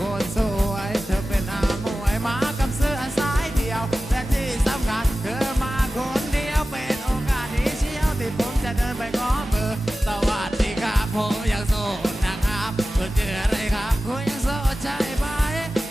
โคตรสวยเธอเป็นอามยมากับเสื้อสายเดียวและที่สำคัญเธอมาคนเดียวเป็นโอกาสที่เชี่ยวที่ผมจะเดินไปง้อมือสวัสดีครับผมยังโสดนะครับเจออะไรครับคุณโสดใช่ไห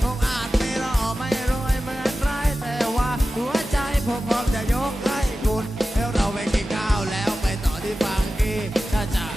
คงอาจไม่หอไม่รวยเมือนไรแต่ว่าหัวใจผมพร้อมจะยกให้คุณแล้วเราไปกินข้าวแล้วไปต่อที่บางกีถ้าจะ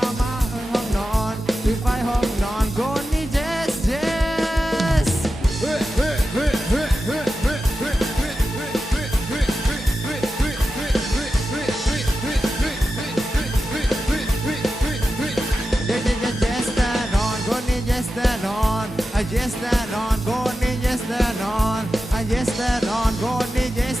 yes that on, go knee, I yes that on, go knee, yes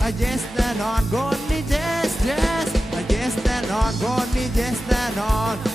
I yes that on, go knee, I yes that on, go knee,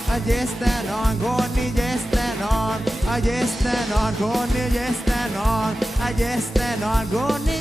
I yes that on, go knee, I yes that on, go knee, I yes that on, go knee.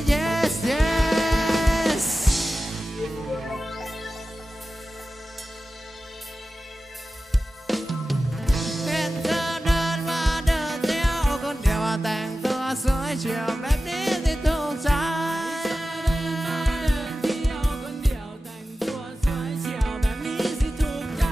ยเชียวแบบนี้ที่ถูกใจ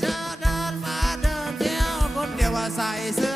เธอเดินมาเดินเที่ยวคนเดียวว่าใส่เสื้อ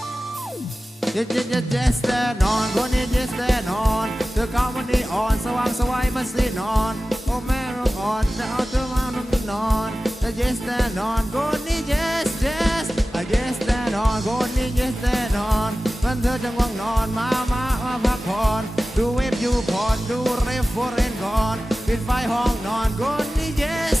เย็ดเย็ดเย็ดเย็ดแน่นอนคนนี้เย็ดแน่นอนเธอเข้าวันนี้อ่อนสว่างสวัยมันสินอนโอ้แม่ร้องอ่อนจะเอาเธอมานอนนอนแต่เย็ดแน่นอนคนนี้เย็ดเย็ดเย็ดแน่นอนคนนี้เย็ดแน่นอนมันเธอจะง่วงนอนมามามาพักผ่อนดูเว็บอยู่ก่อนดูเรฟเฟเรนก่อนปิดไฟห้องนอนคนนี้ yes yes